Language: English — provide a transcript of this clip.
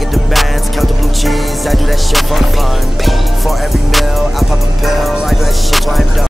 get the bands, count the blue cheese I do that shit for fun.